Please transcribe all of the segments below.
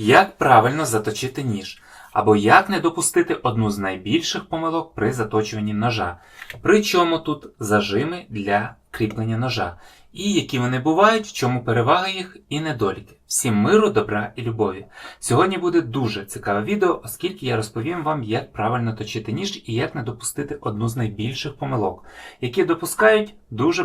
Як правильно заточити ніж? Або як не допустити одну з найбільших помилок при заточуванні ножа? Причому тут зажими для кріплення ножа. І які вони бувають, в чому перевага їх і недоліки. Всім миру, добра і любові. Сьогодні буде дуже цікаве відео, оскільки я розповім вам, як правильно точити ніж і як не допустити одну з найбільших помилок, які допускають дуже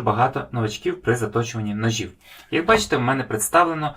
багато новачків при заточуванні ножів. Як бачите, в мене представлено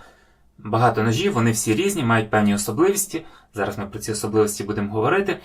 багато ножів, вони всі різні, мають певні особливості. Зараз ми про ці особливості будемо говорити.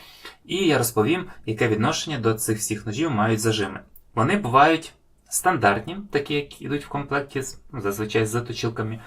І я розповім, яке відношення до цих всіх ножів мають зажими. Вони бувають стандартні, такі, як йдуть в комплекті, ну, зазвичай з заточилками.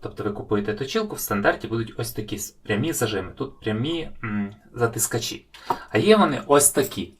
Тобто ви купуєте точилку, в стандарті будуть ось такі прямі зажими. Тут прямі м, затискачі. А є вони ось такі.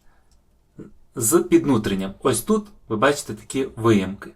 З піднутренням. Ось тут ви бачите такі виямки.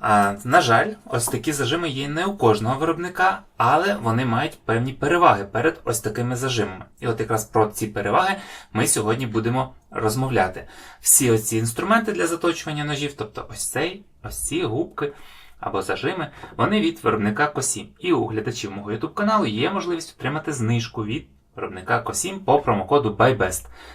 На жаль, ось такі зажими є не у кожного виробника, але вони мають певні переваги перед ось такими зажимами. І от якраз про ці переваги ми сьогодні будемо розмовляти. Всі оці інструменти для заточування ножів, тобто ось цей, ось ці губки або зажими, вони від виробника Косім. І у глядачів мого YouTube каналу є можливість отримати знижку від виробника Косім по промокоду BuyBest.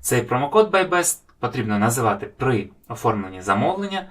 Цей промокод BuyBest потрібно називати при оформленні замовлення.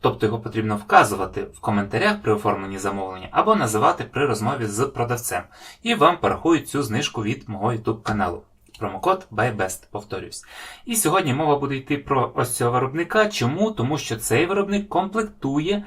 Тобто його потрібно вказувати в коментарях при оформленні замовлення або називати при розмові з продавцем. І вам порахують цю знижку від мого YouTube каналу. Промокод BuyBest, повторюсь. І сьогодні мова буде йти про ось цього виробника. Чому? Тому що цей виробник комплектує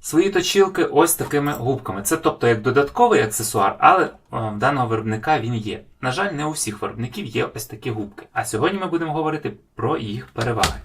свої точілки ось такими губками. Це тобто як додатковий аксесуар, але е, в даного виробника він є. На жаль, не у всіх виробників є ось такі губки. А сьогодні ми будемо говорити про їх переваги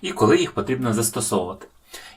і коли їх потрібно застосовувати.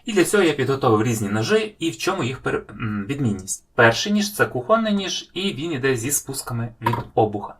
І для цього я підготовив різні ножи і в чому їх пер- відмінність. Перший ніж це кухонний ніж, і він іде зі спусками від обуха.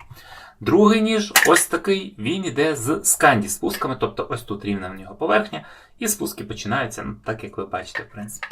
Другий ніж, ось такий, він іде з сканді спусками, тобто ось тут рівна в нього поверхня, і спуски починаються, ну, так як ви бачите, в принципі.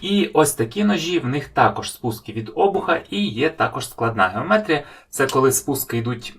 І ось такі ножі, в них також спуски від обуха, і є також складна геометрія. Це коли спуски йдуть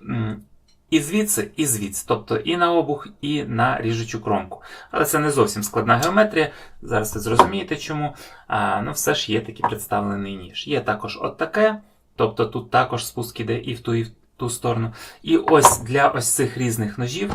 і звідси, і звідси, тобто і на обух, і на ріжучу кромку. Але це не зовсім складна геометрія. Зараз ви зрозумієте чому. А, ну, все ж є такий представлений ніж. Є також от таке, тобто тут також спуск іде і в ту, і в ту сторону. І ось для ось цих різних ножів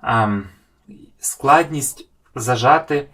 а, складність зажати.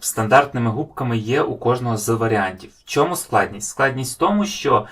Стандартними губками є у кожного з варіантів. В чому складність? Складність в тому, що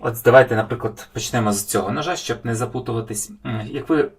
От давайте, наприклад, почнемо з цього ножа, щоб не запутуватись. Як ви,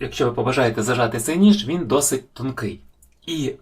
якщо ви побажаєте зажати цей ніж, він досить тонкий. І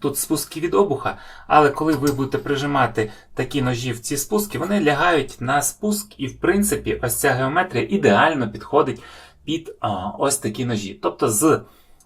тут спуски від обуха, але коли ви будете прижимати такі ножі в ці спуски, вони лягають на спуск, і в принципі ось ця геометрія ідеально підходить під а, ось такі ножі. Тобто з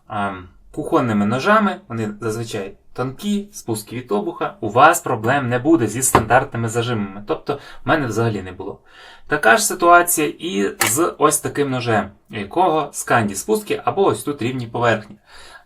а, кухонними ножами, вони зазвичай тонкі, спуски від обуха, у вас проблем не буде зі стандартними зажимами. Тобто в мене взагалі не було. Така ж ситуація і з ось таким ножем, у якого сканді спуски або ось тут рівні поверхні.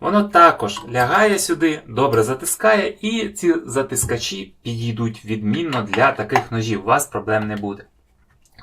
Воно також лягає сюди, добре затискає, і ці затискачі підійдуть відмінно для таких ножів. У вас проблем не буде.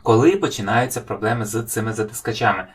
Коли починаються проблеми з цими затискачами?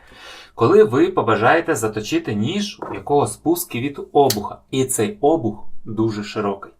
Коли ви побажаєте заточити ніж, у якого спуски від обуха, і цей обух дуже широкий.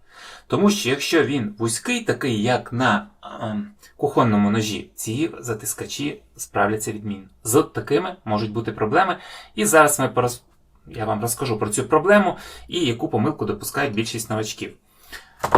Тому що якщо він вузький, такий, як на е, кухонному ножі, ці затискачі справляться відмінно. З такими можуть бути проблеми. І зараз ми пораз... я вам розкажу про цю проблему і яку помилку допускають більшість новачків.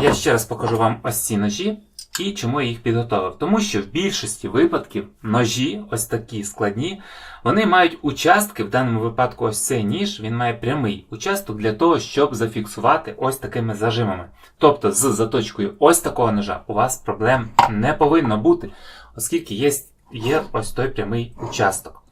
Я ще раз покажу вам ось ці ножі і чому я їх підготовив. Тому що в більшості випадків ножі, ось такі складні, вони мають участки, в даному випадку ось цей ніж, він має прямий участок для того, щоб зафіксувати ось такими зажимами. Тобто з заточкою ось такого ножа у вас проблем не повинно бути, оскільки є, є ось той прямий участок.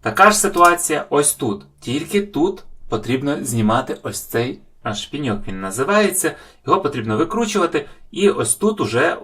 Така ж ситуація ось тут. Тільки тут потрібно знімати ось цей а, шпіньок, він називається. Його потрібно викручувати, і ось тут уже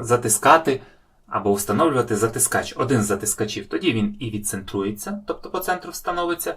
затискати або встановлювати затискач. Один з затискачів. Тоді він і відцентрується, тобто по центру встановиться,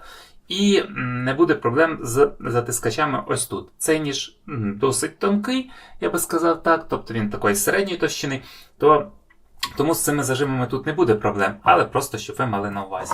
і не буде проблем з затискачами ось тут. Цей ніж досить тонкий, я би сказав так, тобто він такої середньої товщини, то тому з цими зажимами тут не буде проблем, але просто щоб ви мали на увазі.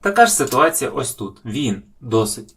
Така ж ситуація ось тут. Він досить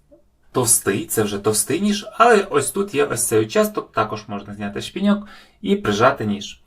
товстий, це вже товстий ніж, але ось тут є ось цей участок, також можна зняти шпіньок і прижати ніж.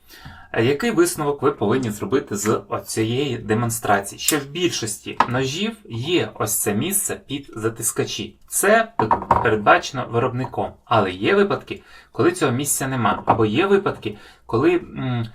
Який висновок ви повинні зробити з оцієї демонстрації? Що в більшості ножів є ось це місце під затискачі. Це передбачено виробником. Але є випадки, коли цього місця нема. Або є випадки, коли м,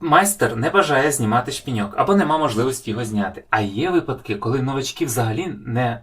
майстер не бажає знімати шпіньок, або нема можливості його зняти. А є випадки, коли новачки взагалі не е,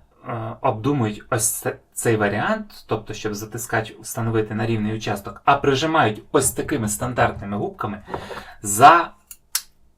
обдумують ось цей варіант, тобто, щоб затискач встановити на рівний участок, а прижимають ось такими стандартними губками за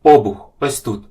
обух, ось тут.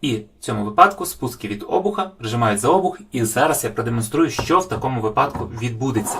І в цьому випадку спуски від обуха прижимають за обух, і зараз я продемонструю, що в такому випадку відбудеться.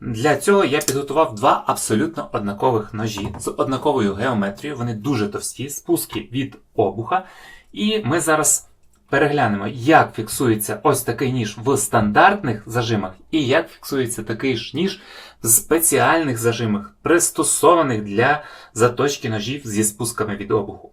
Для цього я підготував два абсолютно однакових ножі з однаковою геометрією. Вони дуже товсті, спуски від обуха. І ми зараз переглянемо, як фіксується ось такий ніж в стандартних зажимах, і як фіксується такий ж ніж в спеціальних зажимах, пристосованих для заточки ножів зі спусками від обуху.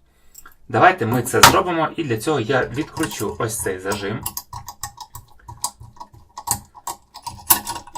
Давайте ми це зробимо, і для цього я відкручу ось цей зажим.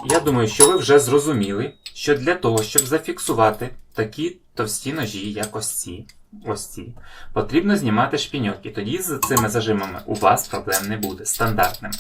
Я думаю, що ви вже зрозуміли, що для того, щоб зафіксувати такі товсті ножі, як ось ці, ось ці, потрібно знімати шпіньок, і тоді з цими зажимами у вас проблем не буде стандартними.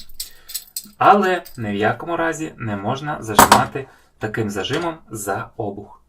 Але ні в якому разі не можна зажимати таким зажимом за обух.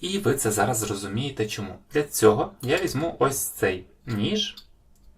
І ви це зараз зрозумієте чому. Для цього я візьму ось цей ніж,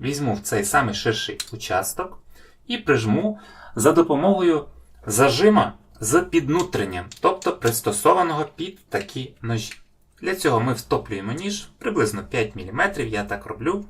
візьму в цей самий ширший участок і прижму за допомогою зажима з піднутренням, тобто пристосованого під такі ножі. Для цього ми втоплюємо ніж приблизно 5 мм, я так роблю.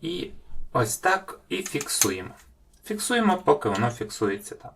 І ось так і фіксуємо. Фіксуємо, поки воно фіксується там.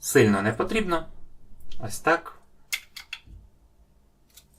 Сильно не потрібно. Ось так.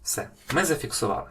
Все, ми зафіксували.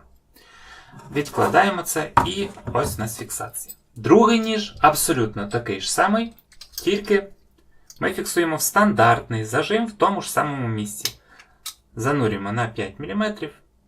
Відкладаємо це і ось у нас фіксація. Другий ніж абсолютно такий ж самий, тільки ми фіксуємо в стандартний зажим в тому ж самому місці. Занурюємо на 5 мм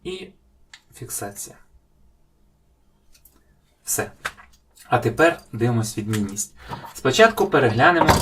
і фіксація. Все. А тепер дивимось відмінність. Спочатку переглянемо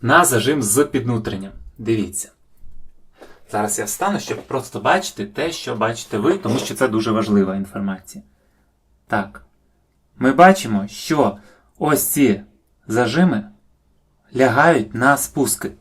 на зажим з піднутренням. Дивіться. Зараз я встану, щоб просто бачити те, що бачите ви, тому що це дуже важлива інформація. Так. Ми бачимо, що ось ці зажими лягають на спуски.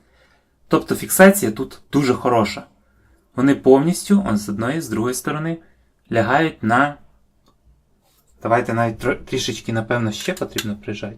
Тобто фіксація тут дуже хороша. Вони повністю, з одної, з другої сторони, лягають на. Давайте навіть тро- трішечки, напевно, ще потрібно прижати.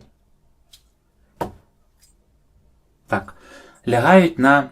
Так. Лягають на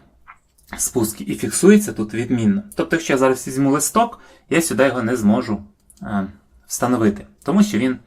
спуски і фіксується тут відмінно. Тобто, якщо я зараз візьму листок, я сюди його не зможу а, встановити, тому що він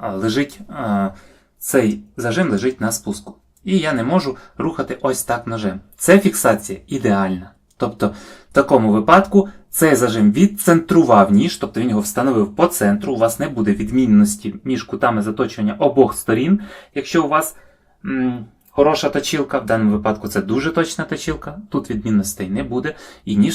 а, лежить, а, цей зажим лежить на спуску. І я не можу рухати ось так ножем. Це фіксація ідеальна. Тобто, в такому випадку цей зажим відцентрував ніж, тобто він його встановив по центру. У вас не буде відмінності між кутами заточування обох сторін. Якщо у вас м, хороша точилка, в даному випадку це дуже точна точилка, тут відмінностей не буде, і ніж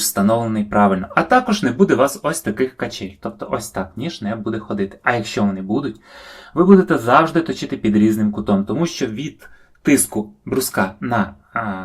встановлений правильно. А також не буде у вас ось таких качель. Тобто ось так ніж не буде ходити. А якщо вони будуть, ви будете завжди точити під різним кутом, тому що від тиску бруска на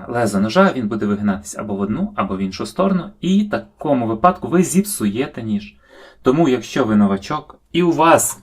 лезо ножа він буде вигинатися або в одну, або в іншу сторону, і в такому випадку ви зіпсуєте ніж. Тому, якщо ви новачок, і у вас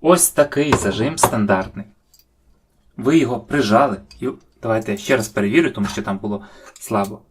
ось такий зажим стандартний, ви його прижали, і давайте я ще раз перевірю, тому що там було слабо.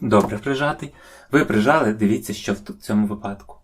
Добре прижатий. Ви прижали, дивіться, що в цьому випадку.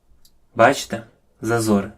Бачите? Зазори.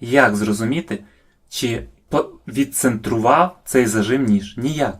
Як зрозуміти, чи відцентрував цей зажим ніж? Ніяк.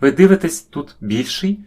Ви дивитесь, тут більший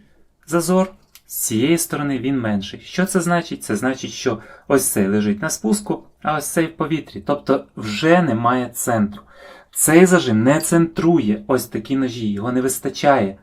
зазор, з цієї сторони він менший. Що це значить? Це значить, що ось цей лежить на спуску, а ось цей в повітрі. Тобто вже немає центру. Цей зажим не центрує ось такі ножі, його не вистачає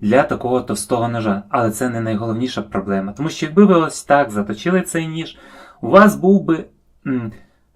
для такого товстого ножа. Але це не найголовніша проблема. Тому що якби ви ось так заточили цей ніж, у вас був би.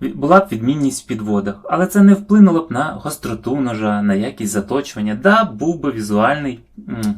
Була б відмінність в підводах, але це не вплинуло б на гостроту ножа, на якість заточування. Да, був би візуальний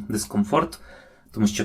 дискомфорт, тому що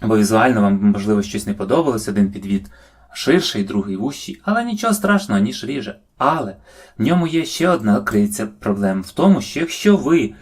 або візуально вам можливо щось не подобалось, один підвід ширший, другий вущий, але нічого страшного, ніж ріже. Але в ньому є ще одна криється проблема в тому, що якщо ви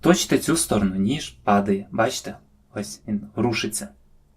точите цю сторону, ніж падає, бачите, ось він рушиться.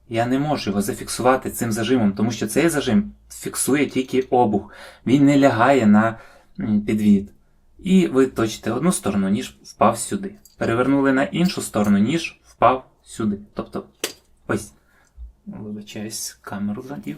Я не можу його зафіксувати цим зажимом, тому що цей зажим фіксує тільки обух. Він не лягає на підвід. І ви точите одну сторону, ніж впав сюди. Перевернули на іншу сторону, ніж впав сюди. Тобто, ось. Вибачаюсь, камеру задів.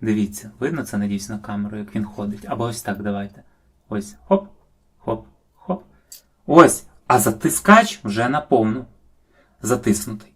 Дивіться, видно це, надіюсь, на камеру, як він ходить. Або ось так давайте. Ось. Хоп, хоп, хоп. Ось. А затискач вже наповну. Затиснутий.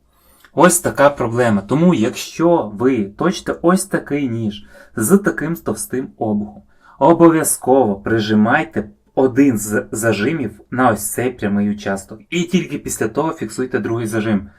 Ось така проблема. Тому, якщо ви точите ось такий ніж з таким товстим обухом, обов'язково прижимайте один з зажимів на ось цей прямий участок. І тільки після того фіксуйте другий зажим.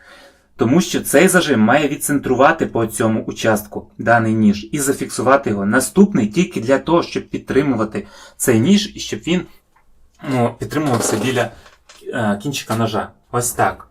Тому що цей зажим має відцентрувати по цьому участку даний ніж і зафіксувати його. Наступний тільки для того, щоб підтримувати цей ніж і щоб він ну, підтримувався біля е, кінчика ножа. Ось так.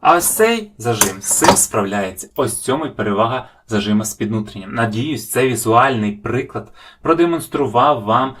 А ось цей зажим з цим справляється. Ось в цьому і перевага зажима з піднутренням. Надіюсь, цей візуальний приклад продемонстрував вам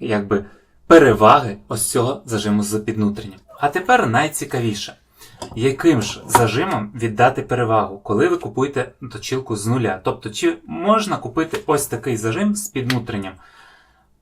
якби, переваги ось цього зажиму з піднутренням. А тепер найцікавіше. Яким ж зажимом віддати перевагу, коли ви купуєте точилку з нуля? Тобто, чи можна купити ось такий зажим з піднутренням?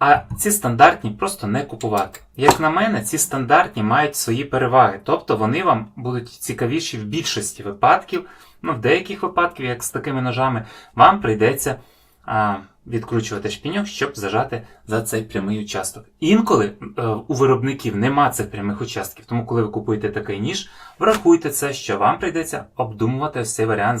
А ці стандартні просто не купувати. Як на мене, ці стандартні мають свої переваги, тобто вони вам будуть цікавіші в більшості випадків. Ну, в деяких випадках, як з такими ножами, вам прийдеться а, відкручувати шпіньок, щоб зажати за цей прямий участок. Інколи е, у виробників нема цих прямих участків, тому коли ви купуєте такий ніж, врахуйте це, що вам прийдеться обдумувати ось цей варіант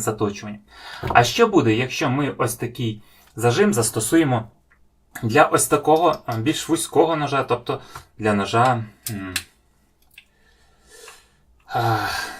заточування. А що буде, якщо ми ось такий зажим застосуємо для ось такого більш вузького ножа, тобто для ножа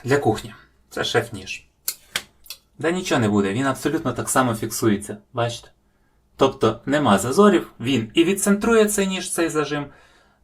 для кухні. Це шеф-ніж. Да нічого не буде, він абсолютно так само фіксується. Бачите? Тобто нема зазорів, він і відцентрує цей ніж, цей зажим,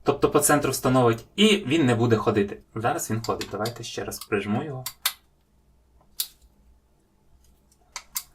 тобто по центру встановить, і він не буде ходити. Зараз він ходить. Давайте ще раз прижму його.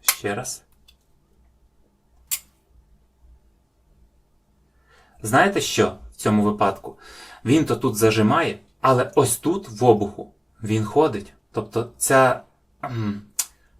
Ще раз. Знаєте що в цьому випадку? Він то тут зажимає, але ось тут в обуху він ходить. Тобто ця,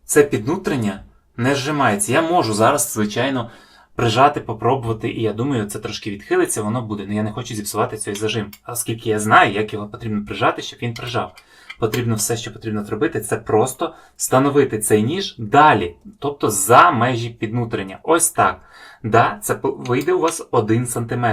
це піднутрення не зжимається. Я можу зараз, звичайно, прижати, попробувати, і я думаю, це трошки відхилиться, воно буде. але я не хочу зіпсувати цей зажим. Оскільки я знаю, як його потрібно прижати, щоб він прижав. Потрібно все, що потрібно зробити, це просто встановити цей ніж далі, тобто за межі піднутрення. Ось так. Да, це вийде у вас 1 см.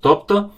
Тобто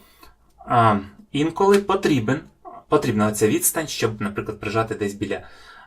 а, інколи потрібен, потрібна ця відстань, щоб, наприклад, прижати десь біля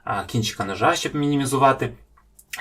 а, кінчика ножа, щоб мінімізувати.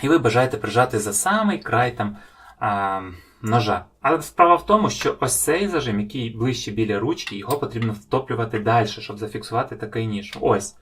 І ви бажаєте прижати за самий край там, а, ножа. Але справа в тому, що ось цей зажим, який ближче біля ручки, його потрібно втоплювати далі, щоб зафіксувати такий ніж. Ось.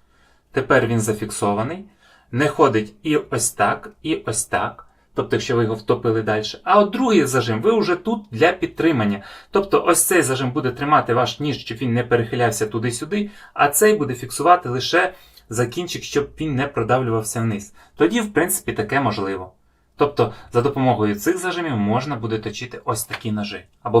Тепер він зафіксований. Не ходить і ось так, і ось так. Тобто, якщо ви його втопили далі. А от другий зажим, ви вже тут для підтримання. Тобто, ось цей зажим буде тримати ваш ніж, щоб він не перехилявся туди-сюди, а цей буде фіксувати лише за кінчик, щоб він не продавлювався вниз. Тоді, в принципі, таке можливо. Тобто, за допомогою цих зажимів можна буде точити ось такі ножі, або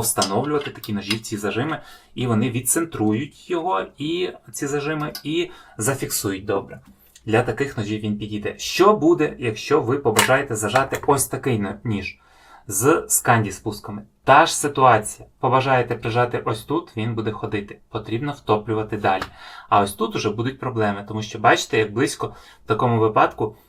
встановлювати такі ножі в ці зажими, і вони відцентрують його, і ці зажими, і зафіксують добре. Для таких ножів він підійде. Що буде, якщо ви побажаєте зажати ось такий ніж з сканді спусками? Та ж ситуація. Побажаєте прижати ось тут, він буде ходити. Потрібно втоплювати далі. А ось тут уже будуть проблеми, тому що бачите, як близько в такому випадку,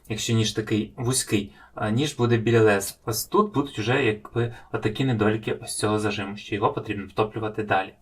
якщо ніж такий вузький, ніж буде біля лез. Ось тут будуть вже якби отакі недоліки ось цього зажиму, що його потрібно втоплювати далі.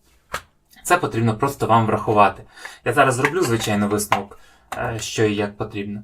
Це потрібно просто вам врахувати. Я зараз зроблю, звичайно, висновок, е, що і як потрібно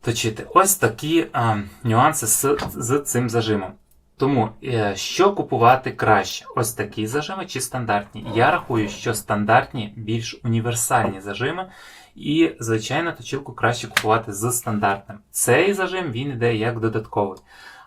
точити. Ось такі а, нюанси з, з цим зажимом. Тому, е, що купувати краще? Ось такі зажими чи стандартні? Я рахую, що стандартні більш універсальні зажими, і, звичайно, точилку краще купувати з стандартним. Цей зажим він йде як додатковий.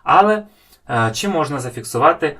Але е, чи можна зафіксувати е,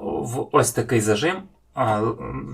в ось такий зажим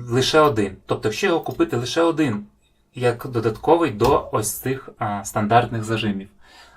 лише один? Тобто, якщо його купити лише один, як додатковий до ось цих стандартних зажимів.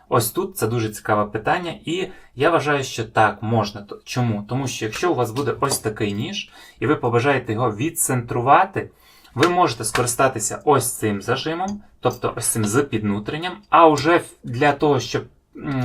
Ось тут це дуже цікаве питання, і я вважаю, що так можна. Чому? Тому що якщо у вас буде ось такий ніж, і ви побажаєте його відцентрувати, ви можете скористатися ось цим зажимом, тобто ось цим з піднутренням, а вже для того, щоб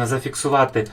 зафіксувати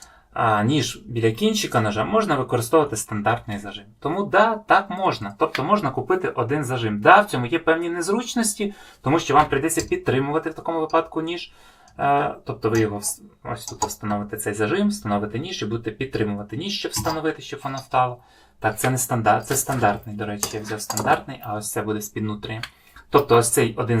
а, ніж біля кінчика ножа, можна використовувати стандартний зажим. Тому да, так можна. Тобто можна купити один зажим. Да, в цьому є певні незручності, тому що вам прийдеться підтримувати в такому випадку ніж. Е, Тобто ви його ось тут встановите цей зажим, встановите ніж і будете підтримувати ніж, щоб встановити, щоб воно встало. Так, це не стандарт, це стандартний, до речі, я взяв стандартний, а ось це буде з піднутренням. Тобто ось цей один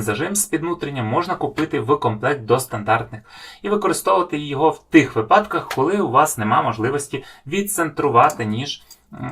зажим з піднутренням можна купити в комплект до стандартних і використовувати його в тих випадках, коли у вас нема можливості відцентрувати ніж.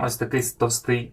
Ось такий товстий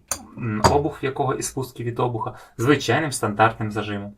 обух, в якого і спуски від обуха, звичайним стандартним зажимом.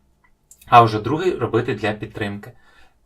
А вже другий робити для підтримки.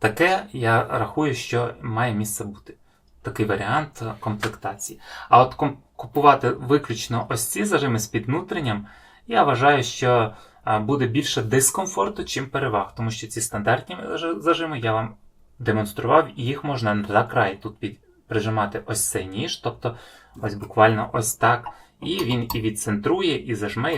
Таке я рахую, що має місце бути. Такий варіант комплектації. А от купувати виключно ось ці зажими з піднутренням, я вважаю, що буде більше дискомфорту, чим переваг, тому що ці стандартні зажими я вам демонстрував, і їх можна за край тут під, прижимати ось цей ніж, тобто ось буквально ось так. І він і відцентрує, і зажме, і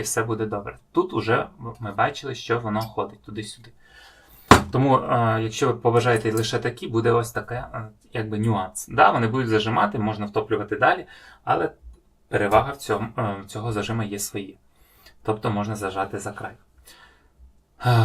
все буде добре. Тут уже ми бачили, що воно ходить туди-сюди. Тому, е, якщо ви побажаєте лише такі, буде ось таке е, якби нюанс. Да, вони будуть зажимати, можна втоплювати далі, але перевага в цьому, е, цього зажима є свої. Тобто можна зажати за край.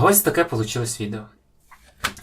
Ось таке вийшло відео.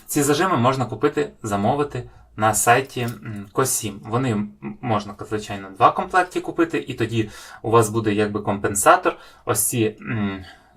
Ці зажими можна купити, замовити на сайті Косім. Вони можна, звичайно, два комплекти купити, і тоді у вас буде якби компенсатор. Ось ці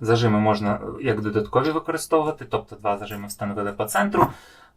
зажими можна як додаткові використовувати, тобто два зажими встановили по центру.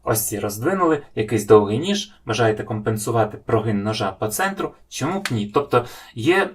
Ось ці роздвинули, якийсь довгий ніж, бажаєте компенсувати прогин ножа по центру. Чому б ні? Тобто є,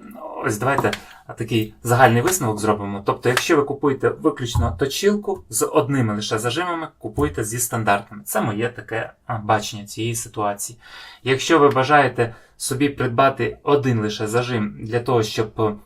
ось давайте такий загальний висновок зробимо. Тобто, якщо ви купуєте виключно точилку з одними лише зажимами, купуйте зі стандартними. Це моє таке бачення цієї ситуації. Якщо ви бажаєте собі придбати один лише зажим для того, щоб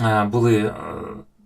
е, були е,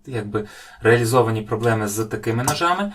якби реалізовані проблеми з такими ножами,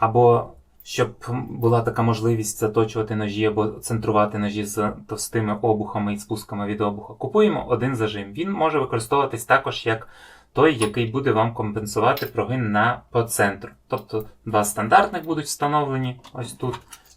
або щоб була така можливість заточувати ножі або центрувати ножі з товстими обухами і спусками від обуха, купуємо один зажим. Він може використовуватись також як той, який буде вам компенсувати прогин на по центру. Тобто два стандартних будуть встановлені ось тут.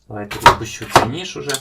Давайте відпущу цей ніж уже.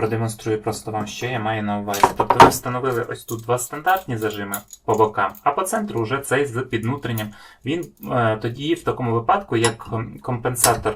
Продемонструю просто вам, що я маю на увазі. Тобто ви встановили ось тут два стандартні зажими по бокам, а по центру вже цей з піднутренням. Він е, тоді в такому випадку, як компенсатор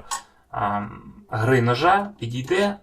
е, гри ножа, підійде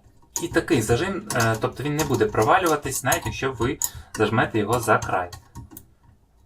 і такий зажим, е, тобто він не буде провалюватись, навіть якщо ви зажмете його за край.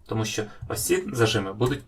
Тому що ось ці зажими будуть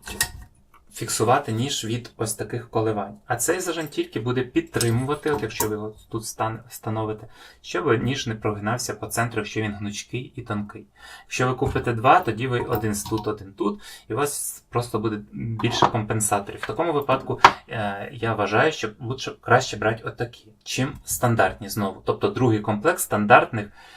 фіксувати ніж від ось таких коливань. А цей зажим тільки буде підтримувати, от якщо ви його тут встановите, щоб ніж не прогинався по центру, якщо він гнучкий і тонкий. Якщо ви купите два, тоді ви один тут, один тут, і у вас просто буде більше компенсаторів. В такому випадку е, я вважаю, що лучше краще брати отакі, чим стандартні знову. Тобто другий комплект стандартних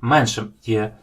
менше є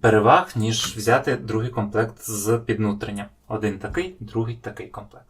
переваг, ніж взяти другий комплект з піднутренням. Один такий, другий такий комплект.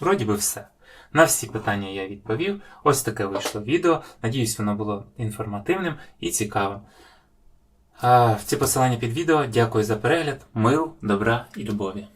Вроді би все. На всі питання я відповів. Ось таке вийшло відео. Надіюсь, воно було інформативним і цікавим. А, Ці посилання під відео. Дякую за перегляд, миру, добра і любові.